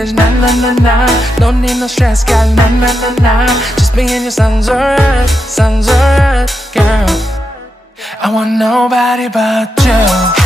no luggage, nah, nah, nah, nah. Don't need no stress, girl, nah, nah, nah, nah. Just me and your son's alright, son's alright, girl. I want nobody but you.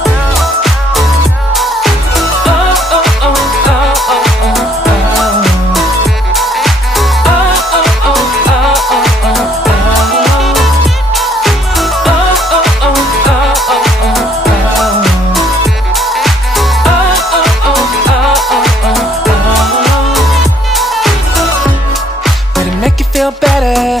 Feel better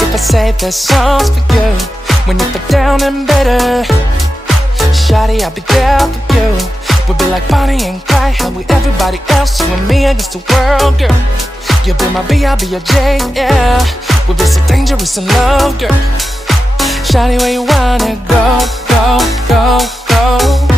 if I say the songs for you when you feel down and bitter? Shawty, I'll be there for you. We'll be like Bonnie and Clyde, hell with everybody else, you and me against the world, girl. You'll be my B, I'll be your J, yeah. We'll be so dangerous in love, girl. Shawty, where you wanna go, go, go, go?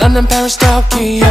London, Paris, Tokyo,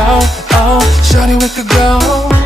oh, Shawty, we could go.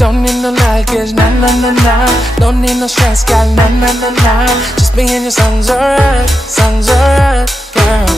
Don't need no luggage, nah, nah, nah, nah. Don't need no stress, girl, nah, nah, nah, nah. Just me and your son's alright, son's alright, girl.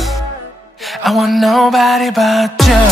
I want nobody but you.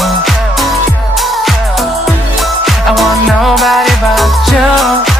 I want nobody but you.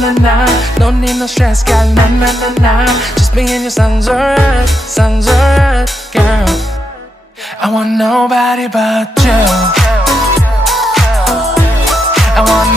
Nah, nah. Don't need no stress, girl, nah, nah, nah, nah. Just me and your son's alright, son's alright, girl. I want nobody but you. I want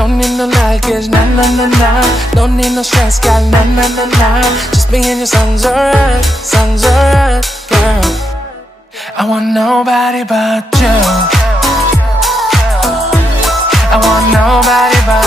Don't need no luggage, nah nah nah nah. Don't need no stress, got nah nah nah nah. Just me and your songs alright, songs alright, girl. I want nobody but you. I want nobody but.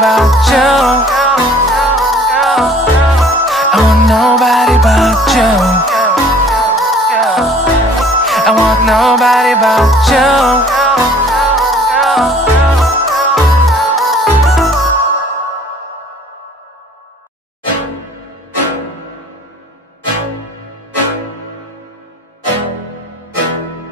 But you. I want nobody but you. I want nobody but you.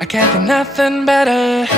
I can't think nothing better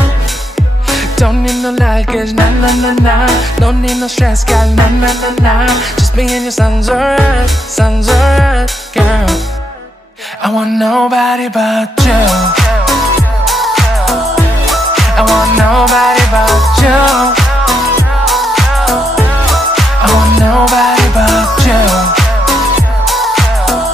Don't need no luggage, nah nah nah nah. Don't need no stress, girl, nah nah nah. Just me and your songs alright, songs alright, girl. I want nobody but you.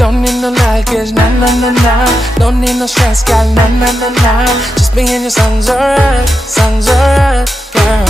Don't need no luggage, nah nah nah nah. Don't need no stress, got nah nah nah nah. Just me and your songs alright, songs alright, girl.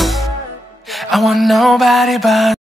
I want nobody but.